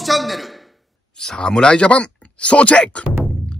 木チャンネル侍ジャパン、総チェック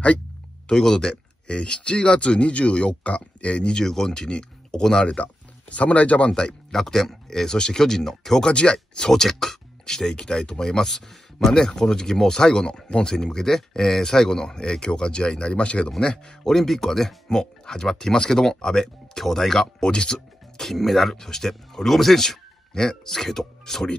はい。ということで、えー7月24日、えー25日に行われた、侍ジャパン対楽天、えーそして巨人の強化試合、総チェックしていきたいと思います。まあね、この時期もう最後の本戦に向けて、えー最後の、えー強化試合になりましたけどもね、オリンピックはね、もう始まっていますけども、安倍兄弟が後日、金メダル、そして堀米選手、ね、スケート、ストリー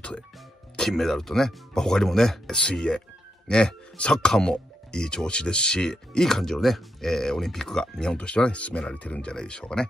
トで金メダルとね、まあ、他にもね、水泳、ね、サッカーもいい調子ですし、いい感じのね、えーオリンピックが日本としてはね、進められてるんじゃないでしょうかね。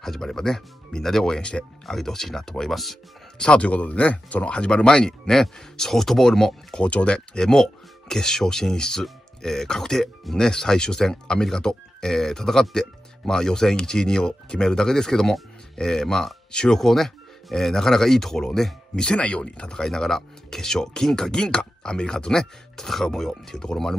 始まればね、みんなで応援してあげてほしいなと思います。さあ、ということでね、その始まる前にね、ソフトボールも好調で、えーもう決勝進出、えー確定、ね、最終戦、アメリカと、えー戦って、まあ予選1位、2位を決めるだけですけども、えーまあ主力をね、えーなかなかいいところをね、見せないように戦いながら、決勝、金か銀か、アメリカとね、戦う模様っていうところもあり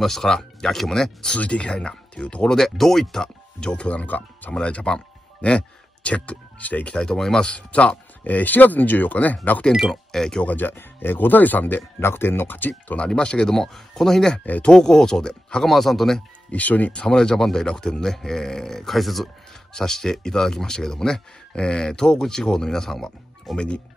ましたから、野球もね、続いていきたいなっていうところで、どういった状況なのか、侍ジャパン、ね、チェックしていきたいと思います。さあ、えー7月24日ね、楽天との、えー強化試合、えー5対3で楽天の勝ちとなりましたけども、この日ね、えー東北放送で、袴田さんとね、一緒に侍ジャパン対楽天のね、えー解説させていただきましたけどもね、えー東北地方の皆さんは、お目に、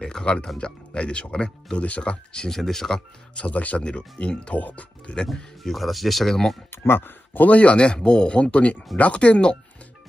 えー書かれたんじゃないでしょうかね。どうでしたか？新鮮でしたか？佐々木チャンネル in 東北というね、いう形でしたけども、まあ、この日はね、もう本当に楽天の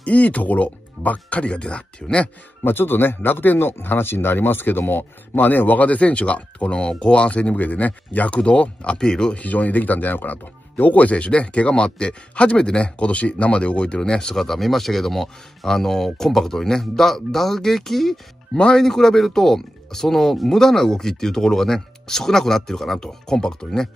いいところばっかりが出たっていうね。まあちょっとね、楽天の話になりますけども、まあね、若手選手が、この後半戦に向けてね、躍動、アピール、非常にできたんじゃないのかなと。で、オコエ選手ね、怪我もあって、初めてね、今年生で動いてるね、姿見ましたけども、あの、コンパクトにね、だ、打撃前に比べると、その無駄な動きっていうところがね、少なくなってるかなと、コンパクトにね。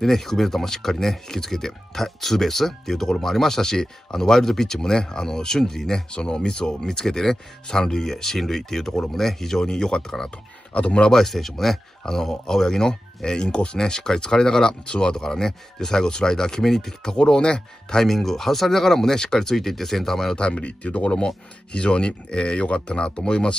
でね、低めの球しっかりね、引きつけて、ツーベースっていうところもありましたし、あの、ワイルドピッチもね、あの、瞬時にね、そのミスを見つけてね、三塁へ、進塁っていうところもね、非常に良かったかなと。あと、村林選手もね、あの、青柳の、えーインコースね、しっかり疲れながら、ツーアウトからね、で、最後スライダー決めに行ってきたところをね、タイミング、外されながらもね、しっかりついていってセンター前のタイムリーっていうところも非常に、えー良かったなと思います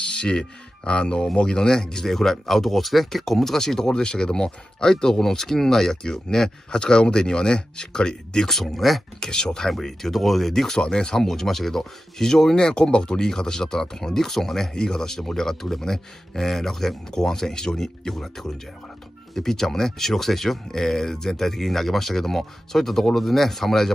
し、あの、模擬のね、犠牲フライ、アウトコースね、結構難しいところでしたけども、ああいったところの隙のない野球、ね、8回表にはね、しっかりディクソンがね、決勝タイムリーというところで、ディクソンはね、3本打ちましたけど、非常にね、コンパクトにいい形だったなと。このディクソンがね、いい形で盛り上がってくればね、えー、楽天後半戦非常に良くなってくるんじゃないかなと。で、ピッチャーもね、主力選手、えー、全体的に投げましたけども、そういったところでね、侍ジャ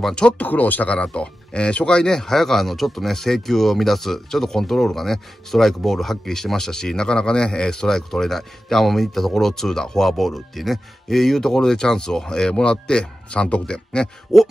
パンちょっと苦労したかなと。えー、初回ね、早川のちょっとね、制球を乱す、ちょっとコントロールがね、ストライクボールはっきりしてましたし、なかなかね、えストライク取れない。で、甘めに行ったところを2打、フォアボールっていうね、えーいうところでチャンスを、えーもらって、3得点。ね、お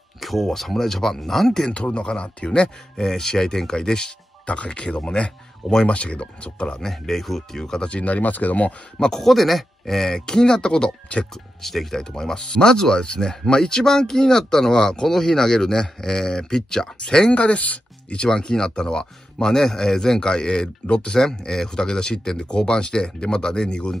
今日は侍ジャパン何点取るのかなっていうね、えー試合展開でしたけどもね、思いましたけど、そっからね、冷風っていう形になりますけども、まあ、ここでね、えー気になったこと、チェックしていきたいと思います。まずはですね、まあ、一番気になったのは、この日投げるね、えーピッチャー、千賀です。一番気になったのは、まあね、えー前回、えーロッテ戦、えー二桁失点で降板して、で、またね、二軍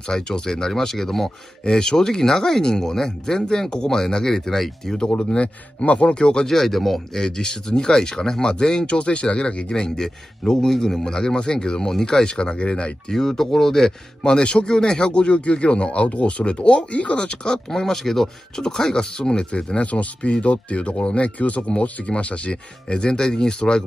再調整になりましたけども、えー正直長いイニングをね、全然ここまで投げれてないっていうところでね、まあこの強化試合でも、えー実質2回しかね、まあ全員調整して投げなきゃいけないんで、ローグイグにも投げませんけども、2回しか投げれないっていうところで、まあね、初球ね、159キロロのアウトコースストレート、おいい形かと思いましたけど、ちょっと回が進むにつれてね、そのスピードっていうところね、球速も落ちてきましたし、えー全体的にストライク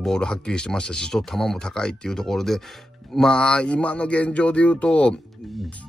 ボールはっきりしてましたし、ちょっと球も高いっていうところで、まあ、今の現状で言うと、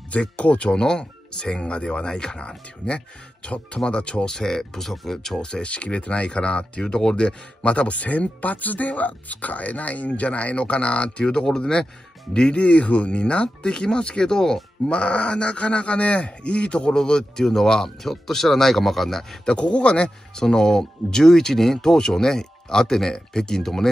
絶好調の千賀ではないかなっていうね。ちょっとまだ調整不足、調整しきれてないかなっていうところで、まあ多分先発では使えないんじゃないのかなっていうところでね、リリーフになってきますけど、まあなかなかね、いいところっていうのは、ひょっとしたらないかもわかんない。だここがね、その11人、当初ね、アテネ、北京ともね、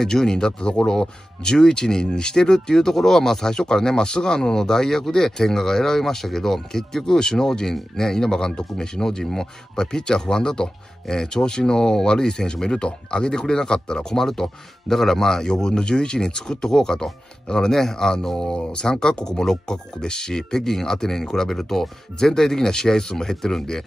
10人だったところを11人にしてるっていうところは、まあ最初からね、まあ菅野の代役で千賀が選びましたけど、結局首脳陣、ね、稲葉監督名首脳陣も、やっぱりピッチャー不安だと、えー調子の悪い選手もいると、上げてくれなかったら困ると、だからまあ余分の11人作っとこうかと。だからね、あのー、3カ国も6カ国ですし、北京、アテネに比べると、全体的な試合数も減ってるんで、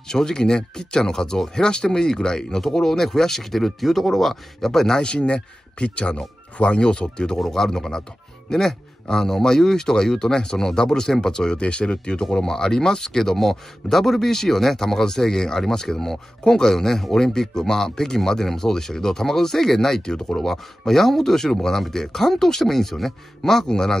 正直ね、ピッチャーの数を減らしてもいいぐらいのところをね、増やしてきてるっていうところは、やっぱり内心ね、ピッチャーの不安要素っていうところがあるのかなと。でね、あの、まあ、言う人が言うとね、そのダブル先発を予定してるっていうところもありますけども、WBC をね、球数制限ありますけども、今回のね、オリンピック、まあ、北京までにもそうでしたけど、球数制限ないっていうところは、まあ、山本由伸が投げて、完投してもいいんですよね。マー君が投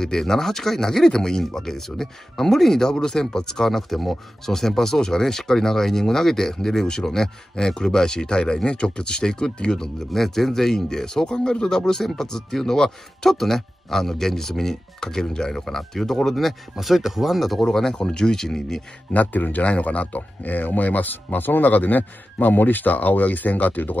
げて、7、8回投げれてもいいわけですよね。まあ、無理にダブル先発使わなくても、その先発投手がね、しっかり長いイニング投げて、でね、後ろね、えー、栗林、平にね、直結していくっていうのでもね、全然いいんで、そう考えるとダブル先発っていうのは、ちょっとね、あの、現実味に欠けるんじゃないのかなっていうところでね、まあそういった不安なところがね、この11人になってるんじゃないのかなと、えー、思います。まあその中でね、まあ森下、青柳戦がっていうとこ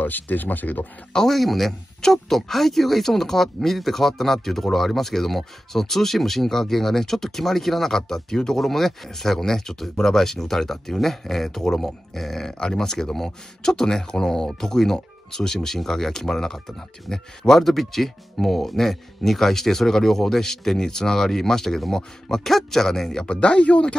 ろは失点しましたけど、青柳もね、ちょっと配球がいつもと変わ見てて変わったなっていうところはありますけれども、そのツーシーム進化系がね、ちょっと決まりきらなかったっていうところもね、最後ね、ちょっと村林に打たれたっていうね、えー、ところも、えー、ありますけれども、ちょっとね、この得意のツーシーム進化が決まらなかったなっていうね。ワールドピッチ、もうね、2回して、それが両方で失点につながりましたけども、まあ、キャッチャーがね、やっぱ代表のキ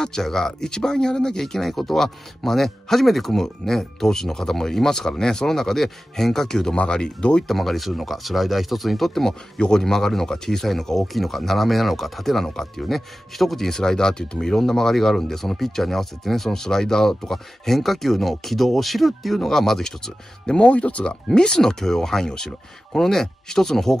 ャッチャーが一番やらなきゃいけないことは、まあね、初めて組むね、投手の方もいますからね、その中で変化球と曲がり、どういった曲がりするのか、スライダー一つにとっても横に曲がるのか、小さいのか、大きいのか、斜めなのか、縦なのかっていうね、一口にスライダーって言ってもいろんな曲がりがあるんで、そのピッチャーに合わせてね、そのスライダーとか変化球の軌道を知るっていうのがまず一つ。で、もう一つが、ミスの許容範囲を知る。このね、一つのフォー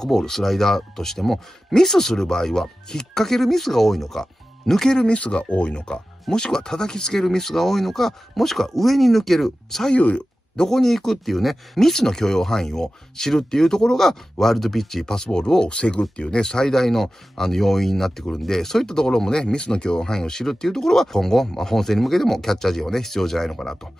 クボール、スライダーとしても、ミスする場合は、引っ掛けるミスが多いのか、抜けるミスが多いのか、もしくは叩きつけるミスが多いのか、もしくは上に抜ける、左右どこに行くっていうね、ミスの許容範囲を知るっていうところが、ワイルドピッチ、パスボールを防ぐっていうね、最大のあの要因になってくるんで、そういったところもね、ミスの許容範囲を知るっていうところは、今後、まあ、本戦に向けてもキャッチャー陣はね、必要じゃないのかなと。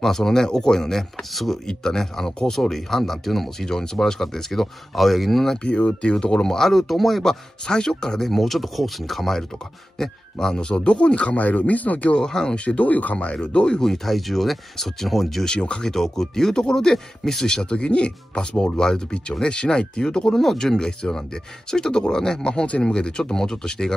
まあ、そのね、お声のね、すぐ行ったね、あの、構想類判断っていうのも非常に素晴らしかったですけど、青柳のね、ピューっていうところもあると思えば、最初からね、もうちょっとコースに構えるとか、ね、まあ、あの、そう、どこに構える、ミスの許容範囲をしてどういう構える、どういうふうに体重をね、そっちの方に重心をかけておくっていうところで、ミスした時にパスボール、ワイルドピッチをね、しないっていうところの準備が必要なんで、そういったところはね、まあ、本戦に向けてちょっともうちょっとしていか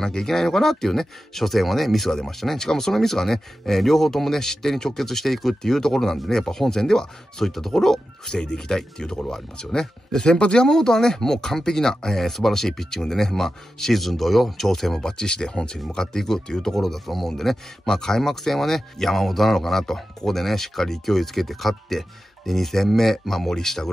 なきゃいけないのかなっていうね、初戦はね、ミスが出ましたね。しかもそのミスがね、えー、両方ともね、失点に直結していくっていうところなんでね、やっぱ本戦ではそういったところを防いでいきたいっていうところはありますよね。で、先発山本はね、もう完璧な、えー、素晴らしいピッチングでね、まあ、シーズン同様、調整もバッチリして本戦に向かっていくっていうところだと思うんでね、まあ、開幕戦はね、山本なのかなと、ここでね、しっかり勢いつけて勝って、で、2戦目、まあ、森下ぐ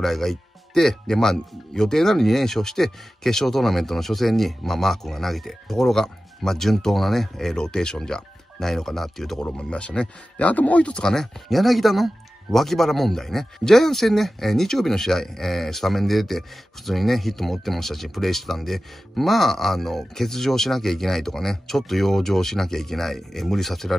らいが行って、で、まあ、予定なら2連勝して、決勝トーナメントの初戦に、まあ、マー君が投げて、ところが、まあ、順当なね、えー、ローテーションじゃないのかなっていうところも見ましたね。で、あともう一つがね、柳田の脇腹問題ね。ジャイアンツ戦ね、えー、日曜日の試合、えー、スタメンで出て、普通にね、ヒットも打ってましたし、プレイしてたんで、まあ、あの、欠場しなきゃいけないとかね、ちょっと養生しなきゃいけない、えー、無理させら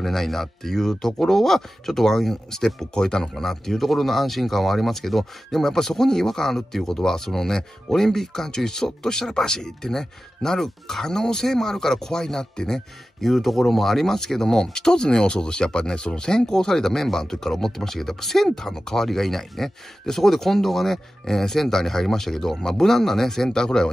れないなっていうところは、ちょっとワンステップ超えたのかなっていうところの安心感はありますけど、でもやっぱりそこに違和感あるっていうことは、そのね、オリンピック間中にそっとしたらバシーってね、なる可能性もあるから怖いなってね、いうところもありますけども、一つの要素としてやっぱりね、その先行されたメンバーの時から思ってましたけど、やっぱセンターの代わりがいないね。で、そこで近藤がね、えー、センターに入りましたけど、まあ、無難なね、センターフライを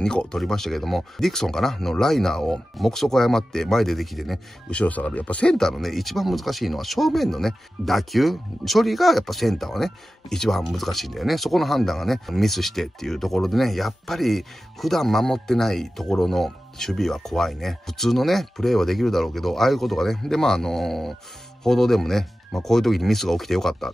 2個取りましたけども、ディクソンかなのライナーを目測誤って前でできてね、後ろ下がる。やっぱセンターのね、一番難しいのは正面のね、打球、処理がやっぱセンターはね、一番難しいんだよね。そこの判断がね、ミスしてっていうところでね、やっぱり普段守ってないところの守備は怖いね。普通のね、プレーはできるだろうけど、ああいうことがね、で、まあ、あのー、報道でもね、まあ、こういう時にミスが起きてよかったっ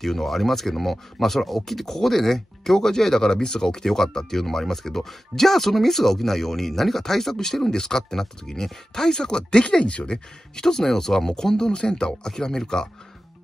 ていうのはありますけども、まあ、それは起きて、ここでね、強化試合だからミスが起きてよかったっていうのもありますけど、じゃあそのミスが起きないように何か対策してるんですかってなった時に、対策はできないんですよね。一つの要素はもう近藤のセンターを諦めるか、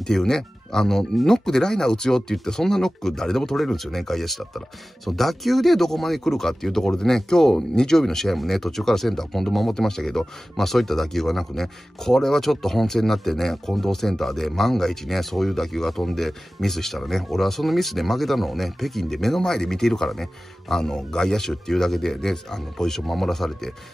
っていうね、あの、ノックでライナー打つよって言って、そんなノック誰でも取れるんですよね、外野手だったら。その打球でどこまで来るかっていうところでね、今日日曜日の試合もね、途中からセンター近藤守ってましたけど、まあそういった打球がなくね、これはちょっと本戦になってね、近藤センターで万が一ね、そういう打球が飛んでミスしたらね、俺はそのミスで負けたのをね、北京で目の前で見ているからね、あの、外野手っていうだけでね、あの、ポジション守らされて、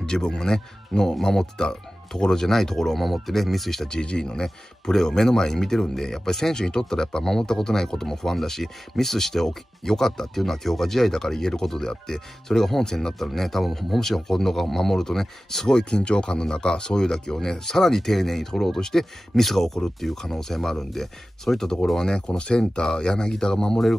自分がね、の守ってたところじゃないところを守ってね、ミスした GG のね、プレーを目の前に見てるんで、やっぱり選手にとったらやっぱ守ったことないことも不安だし、ミスしておき、良かったっていうのは強化試合だから言えることであって、それが本戦になったらね、多分、もし本能が守るとね、すごい緊張感の中、そういうだけをね、さらに丁寧に取ろうとしてミスが起こるっていう可能性もあるんで、そういったところはね、このセンター、柳田が守れる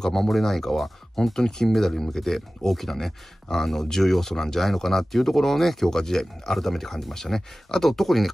か守れないかは、本当に金メダルに向けて大きなね、あの、重要素なんじゃないのかなっていうところをね、強化試合、改めて感じましたね。あと、特にね、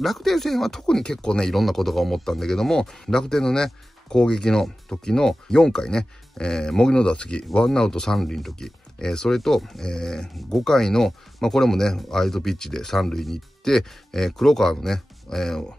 楽天戦は特に結構ね、いろんなことが思ったんだけども、楽天のね、攻撃の時の4回ね、えー、茂木の打席、ワンアウト3塁の時、えー、それと、えー、5回の、まあ、これもね、アイドピッチで3塁に行って、えー、黒川のね、えー、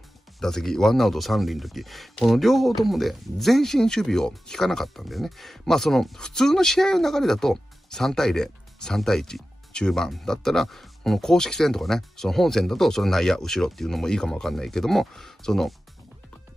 打席、ワンアウト3塁の時、この両方ともで前進守備を引かなかったんだよね。まあその普通の試合の流れだと3対0、3対1、中盤だったら、この公式戦とかね、その本戦だとそれ内野、後ろっていうのもいいかもわかんないけども、その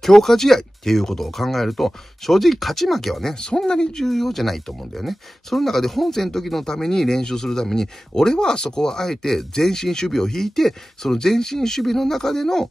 強化試合っていうことを考えると、正直勝ち負けはね、そんなに重要じゃないと思うんだよね。その中で本戦の時のために練習するために、俺はそこはあえて前進守備を引いて、その前進守備の中での守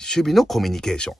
備のコミュニケーション。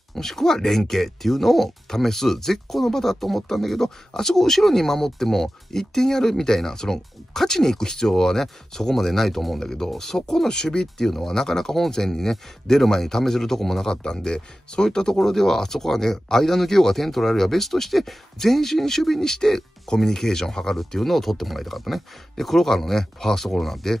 もしくは連携っていうのを試す絶好の場だと思ったんだけど、あそこ後ろに守っても1点やるみたいな、その勝ちに行く必要はね、そこまでないと思うんだけど、そこの守備っていうのはなかなか本戦にね、出る前に試せるとこもなかったんで、そういったところではあそこはね、間抜けようが点取られるは別として、前進守備にしてコミュニケーションを図るっていうのを取ってもらいたかったね。で、黒川のね、ファーストゴロなんで、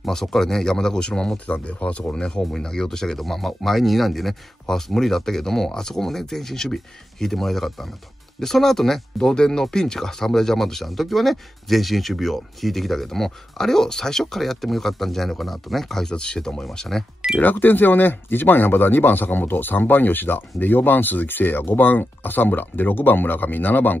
まあそこからね、山田が後ろ守ってたんで、ファーストゴロね、ホームに投げようとしたけど、まあ、まあ、前にいないんでね、ファースト無理だったけども、あそこもね、前進守備引いてもらいたかったんだと。で、その後ね、同点のピンチか、侍ジャパンとしての時はね、前進守備を引いてきたけども、あれを最初からやってもよかったんじゃないのかなとね、解説してと思いましたね。で、楽天戦はね、1番山田、2番坂本、3番吉田、で、4番鈴木誠也、5番浅村、で、6番村上、7番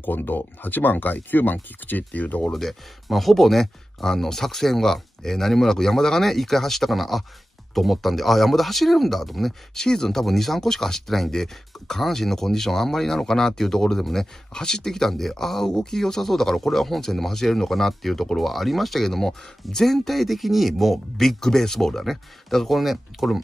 近藤、8番海、9番菊池っていうところで、まあ、ほぼね、あの、作戦は、えー、何もなく山田がね、1回走ったかな、あ、と思ったんで、あ、山田走れるんだともね、シーズン多分2、3個しか走ってないんで、下半身のコンディションあんまりなのかなっていうところでもね、走ってきたんで、ああ、動き良さそうだから、これは本戦でも走れるのかなっていうところはありましたけども、全体的にもうビッグベースボールだね。だからこのね、これ、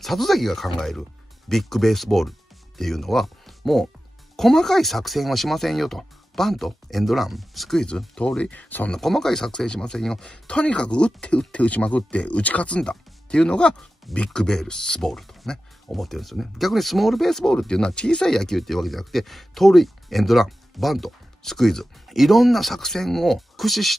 里崎が考えるビッグベースボールっていうのは、もう、細かい作戦はしませんよと。バント、エンドラン、スクイズ、盗塁、そんな細かい作戦しませんよ。とにかく打って打って打ちまくって打ち勝つんだっていうのがビッグベールスボールとね、思ってるんですよね。逆にスモールベースボールっていうのは小さい野球っていうわけじゃなくて、盗塁、エンドラン、バント、スクイズ、いろんな作戦を駆使し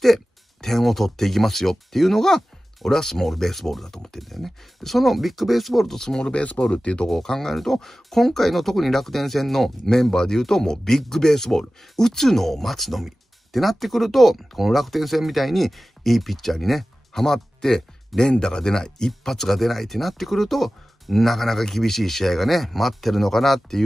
て点を取っていきますよっていうのが、俺はスモールベースボールだと思ってるんだよね。そのビッグベースボールとスモールベースボールっていうところを考えると、今回の特に楽天戦のメンバーで言うともうビッグベースボール。打つのを待つのみ。ってなってくると、この楽天戦みたいにいいピッチャーにね、ハマって、連打が出ない、一発が出ないってなってくると、なかなか厳しい試合がね、待ってるのかなってい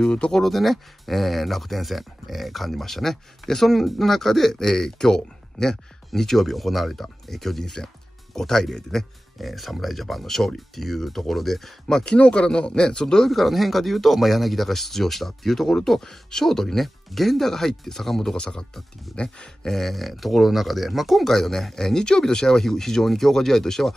うところでね、えー、楽天戦、えー、感じましたね。で、その中で、えー、今日、ね、日曜日行われた、え、巨人戦、5対0でね、えー、侍ジャパンの勝利っていうところで、まあ昨日からのね、その土曜日からの変化で言うと、まあ柳田が出場したっていうところと、ショートにね、源田が入って坂本が下がったっていうね、えー、ところの中で、まあ今回のね、えー、日曜日の試合は非常に強化試合としては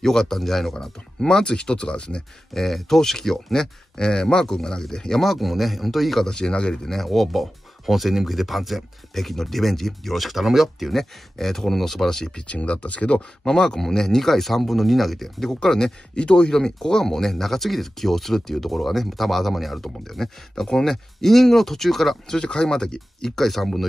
良かったんじゃないのかなと。まず一つがですね、えー、投手起用ね、えー、マー君が投げて、いや、マー君もね、本当にいい形で投げれてね、おー、本戦に向けて万全、北京のリベンジ、よろしく頼むよっていうね、えー、ところの素晴らしいピッチングだったんですけど、まあ、マークもね、2回3分の2投げて、で、ここからね、伊藤博美、ここがもうね、中継ぎで起用するっていうところがね、多分頭にあると思うんだよね。だからこのね、イニングの途中から、そして開幕き、1回3分の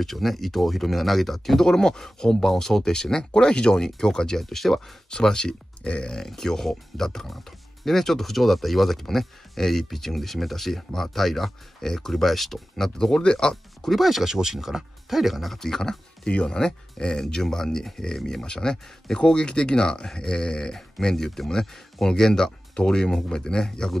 1をね、伊藤博美が投げたっていうところも、本番を想定してね、これは非常に強化試合としては素晴らしい、えー、起用法だったかなと。でね、ちょっと不調だった岩崎もね、えー、いいピッチングで締めたし、まあ、平、えー、栗林となったところで、あ、栗林が守護神かな。平が中継ぎかな。っていうようなね、えー、順番に、えー、見えましたね。で、攻撃的な、えー、面で言ってもね、この源田、盗塁も含めてね、躍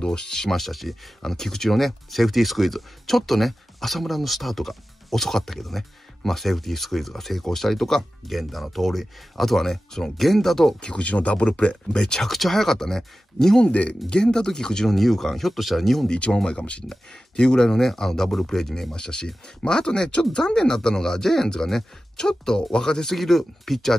動しましたし、あの、菊池のね、セーフティースクイズ、ちょっとね、浅村のスタートが遅かったけどね、まあ、セーフティースクイズが成功したりとか、源田の盗塁。あとはね、その源田と菊池のダブルプレイ。めちゃくちゃ早かったね。日本で源田と菊池の二遊間、ひょっとしたら日本で一番うまいかもしれない。っていうぐらいのね、あのダブルプレイに見えましたし。まあ、あとね、ちょっと残念だったのが、ジャイアンツがね、ちょっと若手すぎるピッチャー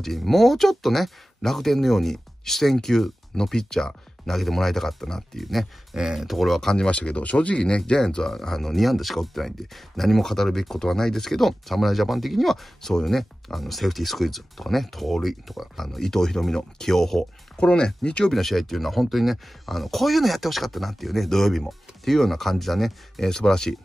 陣、もうちょっとね、楽天のように、視線級のピッチャー、投げてもらいたかったなっていうね、えー、ところは感じましたけど、正直ね、ジャイアンツはあの2安打しか打ってないんで、何も語るべきことはないですけど、侍ジャパン的にはそういうね、あの、セーフティースクイズとかね、盗塁とか、あの、伊藤博美の起用法。このね、日曜日の試合っていうのは本当にね、あの、こういうのやってほしかったなっていうね、土曜日も。っていうような感じだね、えー、素晴らしい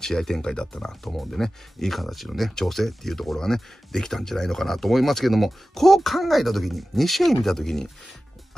試合展開だったなと思うんでね、いい形のね、調整っていうところがね、できたんじゃないのかなと思いますけども、こう考えた時に、2試合見た時に、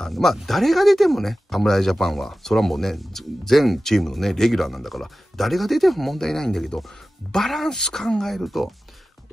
あの、まあ、誰が出てもね、侍ジャパンは、それはもうね、全チームのね、レギュラーなんだから、誰が出ても問題ないんだけど、バランス考えると、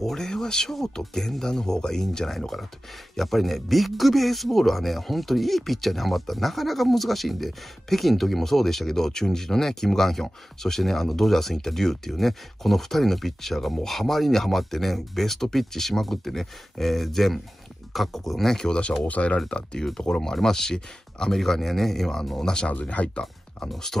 俺はショート源田の方がいいんじゃないのかなと。やっぱりね、ビッグベースボールはね、本当にいいピッチャーにはまったなかなか難しいんで、北京の時もそうでしたけど、中日のね、キム・ガンヒョン、そしてね、あの、ドジャースに行ったリュウっていうね、この2人のピッチャーがもうハマりにはまってね、ベストピッチしまくってね、えー、全、各国のね、強打者を抑えられたっていうところもありますし、アメリカにはね、今、あの、ナショナルズに入ったあの、スト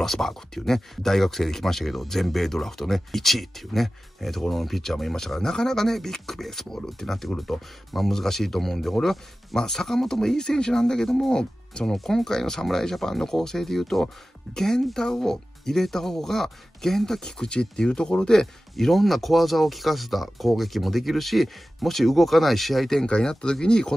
ラスバーグっていうね、大学生で来ましたけど、全米ドラフトね、1位っていうね、えー、ところのピッチャーもいましたから、なかなかね、ビッグベースボールってなってくると、まあ難しいと思うんで、俺は、まあ坂本もいい選手なんだけども、その今回の侍ジャパンの構成で言うと、源太を入れた方が源太菊池っていうところでいろんな小技を効かせた攻撃もできるしもし動かない試合展開になった時にこ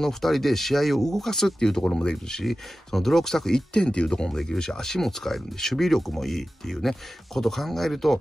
の2人で試合を動かすっていうところもできるしその泥臭く1点っていうところもできるし足も使えるんで守備力もいいっていうねこと考えると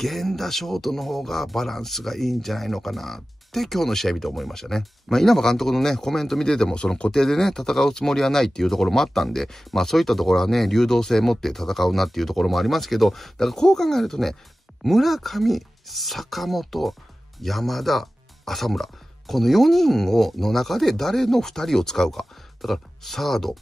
源田ショートの方がバランスがいいんじゃないのかなって今日の試合見て思いましたね。まあ稲葉監督のね、コメント見ててもその固定でね、戦うつもりはないっていうところもあったんで、まあそういったところはね、流動性持って戦うなっていうところもありますけど、だからこう考えるとね、村上、坂本、山田、浅村、この4人をの中で誰の2人を使うか。だからサード、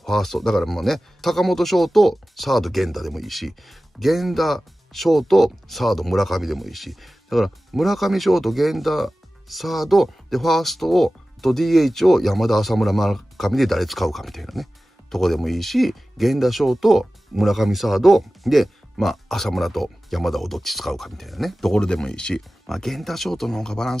ファースト。だからもうね、坂本翔とサード源田でもいいし、源田翔とサード村上でもいいし、だから村上翔と源田サード、で、ファーストを、と DH を山田浅村村上で誰使うかみたいなね、とこでもいいし、源田翔と村上サードで、まあ、浅村と山田をどっち使うかみたいなね、ところでもいいし、まあ、源田ショートの方がバラン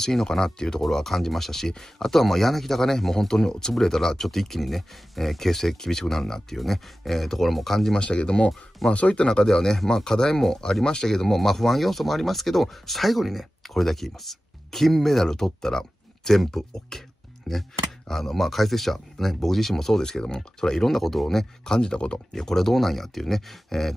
スいいのかなっていうところは感じましたし、あとはまあ、柳田がね、もう本当に潰れたら、ちょっと一気にね、えー、形勢厳しくなるなっていうね、えー、ところも感じましたけども、まあ、そういった中ではね、まあ、課題もありましたけども、まあ、不安要素もありますけど、最後にね、これだけ言います。金メダル取ったら全部 OK。ね。あの、まあ、解説者、ね、僕自身もそうですけども、それはいろんなことをね、感じたこと、いや、これはどうなんやっていうね、えー、っ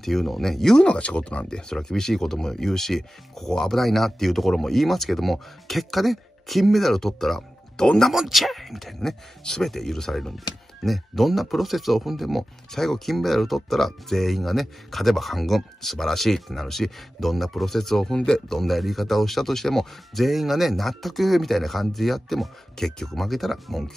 ていうのをね、言うのが仕事なんで、それは厳しいことも言うし、ここ危ないなっていうところも言いますけども、結果ね、金メダル取ったら、どんなもんちゃいみたいなね、全て許されるんで。ね、どんなプロセスを踏んでも、最後金メダル取ったら全員がね、勝てば半分、素晴らしいってなるし、どんなプロセスを踏んで、どんなやり方をしたとしても、全員がね、納得みたいな感じでやっても、結局負けたら文句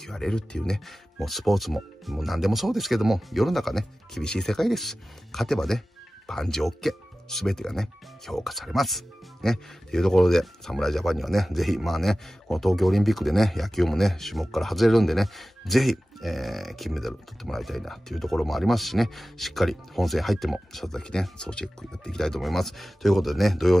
言われるっていうね、もうスポーツも、もう何でもそうですけども、世の中ね、厳しい世界です。勝てばね、万事 OK。すべてがね、評価されます。ね。っていうところで、侍ジャパンにはね、ぜひ、まあね、この東京オリンピックでね、野球もね、種目から外れるんでね、ぜひ、えー、金メダル取ってもらいたいなっていうところもありますしね、しっかり本戦入っても、佐々木ね、総チェックやっていきたいと思います。ということでね、土曜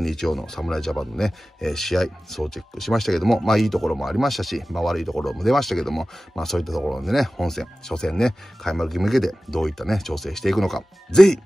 日曜の侍ジャパンのね、えー、試合、総チェックしましたけども、まあいいところもありましたし、まあ悪いところも出ましたけども、まあそういったところでね、本戦、初戦ね、開幕に向けてどういったね、調整していくのか、ぜひ、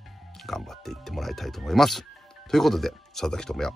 頑張っていってもらいたいと思います。ということで、佐々木智也、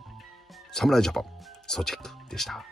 侍ジャパン、総チックでした。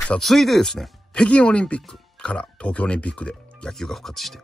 さあ、続いてですね、北京オリンピックから東京オリンピックで野球が復活して、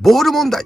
ボール問題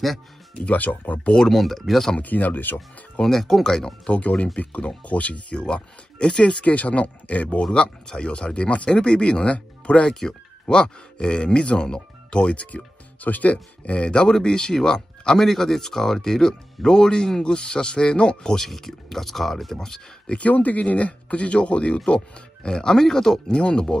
ね、行きましょう。このボール問題。皆さんも気になるでしょう。このね、今回の東京オリンピックの公式球は SSK 社の、えー、ボールが採用されています。NPB のね、プロ野球は、えー、水野の統一球。そして、えー、WBC はアメリカで使われているローリング社製の公式球が使われてます。で基本的にね、プチ情報で言うと、え、アメリカと日本のボ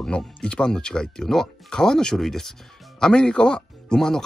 ールの一番の違いっていうのは皮の種類です。アメリカは馬の皮。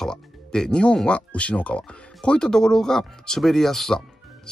で、日本は牛の皮。こういったところが滑りやすさ、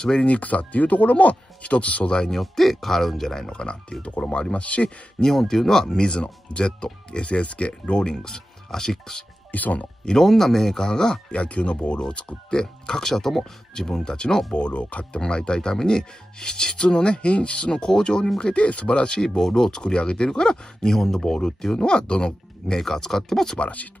滑りにくさっていうところも一つ素材によって変わるんじゃないのかなっていうところもありますし、日本っていうのは水野、Z、SSK、ローリングス、アシックス、イソノ、いろんなメーカーが野球のボールを作って、各社とも自分たちのボールを買ってもらいたいために、質のね、品質の向上に向けて素晴らしいボールを作り上げてるから、日本のボールっていうのはどのメーカー使っても素晴らしいと。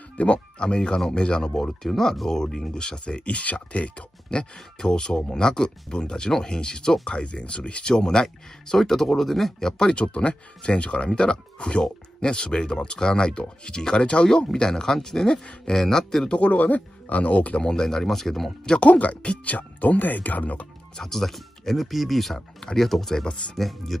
でも、アメリカのメジャーのボールっていうのは、ローリングス社製一社提供。ね。競争もなく、自分たちの品質を改善する必要もない。そういったところでね、やっぱりちょっとね、選手から見たら不評。ね、滑り球使わないと肘いかれちゃうよ、みたいな感じでね、えー、なってるところがね、あの、大きな問題になりますけども。じゃあ今回、ピッチャー、どんな影響あるのか。里崎、NPB さん、ありがとうございます。ね、言っ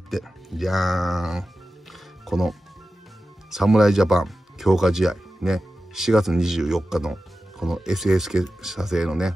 て。じゃーん。この、侍ジャパン強化試合、ね、7月24日のこの SSK 社製のね、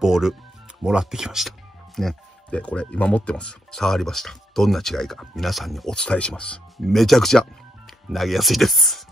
ボール、もらってきました。ね。で、これ今持ってます。触りました。どんな違いか皆さんにお伝えします。めちゃくちゃ投げやすいです。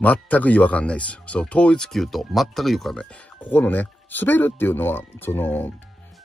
全く違和感ないです。そう、統一球と全く違和感ない。ここのね、滑るっていうのは、その、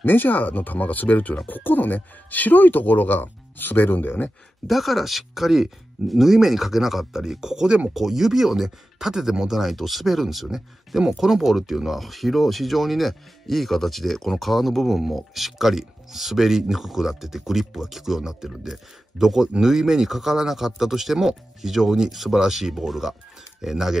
メジャーの球が滑るっていうのは、ここのね、白いところが滑るんだよね。だからしっかり縫い目にかけなかったり、ここでもこう指をね、立てて持たないと滑るんですよね。でもこのボールっていうのは非常にね、いい形でこの皮の部分もしっかり滑りにくくなっててグリップが効くようになってるんで、どこ、縫い目にかからなかったとしても非常に素晴らしいボールが、えー、投げ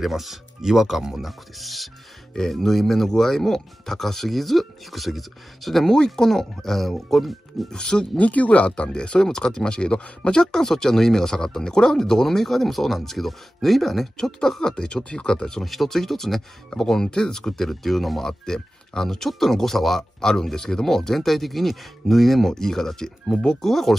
れます。違和感もなくです。えー、縫い目の具合も高すぎず、低すぎず。それでもう一個の、えー、これ、2球ぐらいあったんで、それも使ってみましたけど、まあ、若干そっちは縫い目が下がったんで、これはね、どのメーカーでもそうなんですけど、縫い目はね、ちょっと高かったり、ちょっと低かったり、その一つ一つね、やっぱこの手で作ってるっていうのもあって、あの、ちょっとの誤差はあるんですけども、全体的に縫い目もいい形。もう僕はこれ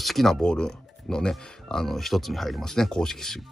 好きなボールのね、あの、一つに入りますね、公式種。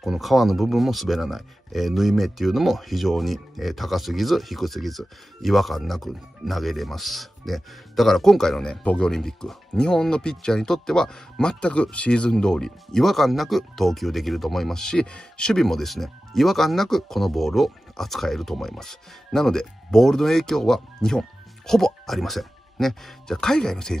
この皮の部分も滑らない、えー、縫い目っていうのも非常に、えー、高すぎず低すぎず違和感なく投げれます。ね、だから今回のね東京オリンピック日本のピッチャーにとっては全くシーズン通り違和感なく投球できると思いますし守備もですね違和感なくこのボールを扱えると思います。なのでボールの影響は日本ほぼありません。ね、じゃあ海外の選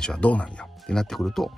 手はどうなんやってなってくると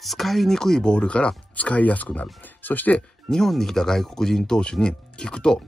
使いにくいボールから使いやすくなる。そして日本に来た外国人投手に聞くと、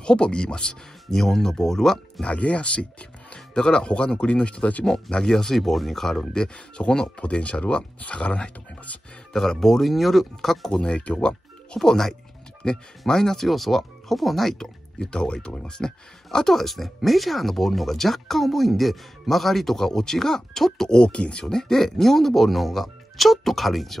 ほぼ言います。日本のボールは投げやすいっていう。だから他の国の人たちも投げやすいボールに変わるんで、そこのポテンシャルは下がらないと思います。だからボールによる各国の影響はほぼない。ね、マイナス要素はほぼないと言った方がいいと思いますね。あとはですね、メジャーのボールの方が若干重いんで、曲がりとか落ちがちょっと大きいんですよね。で、日本のボールの方がちょっと軽いんです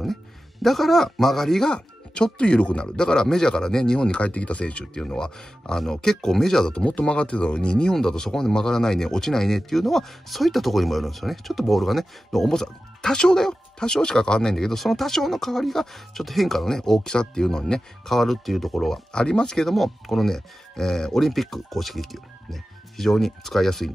よね。だから曲がりがちょっと緩くなる。だからメジャーからね、日本に帰ってきた選手っていうのは、あの、結構メジャーだともっと曲がってたのに、日本だとそこまで曲がらないね、落ちないねっていうのは、そういったところにもよるんですよね。ちょっとボールがね、重さ、多少だよ。多少しか変わんないんだけど、その多少の変わりが、ちょっと変化のね、大きさっていうのにね、変わるっていうところはありますけども、このね、えー、オリンピック公式球、ね、非常に使いやすいん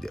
で、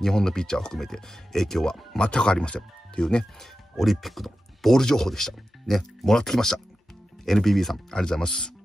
日本のピッチャーを含めて影響は全くありません。っていうね、オリンピックのボール情報でした。ね、もらってきました。NPB さん、ありがとうございます。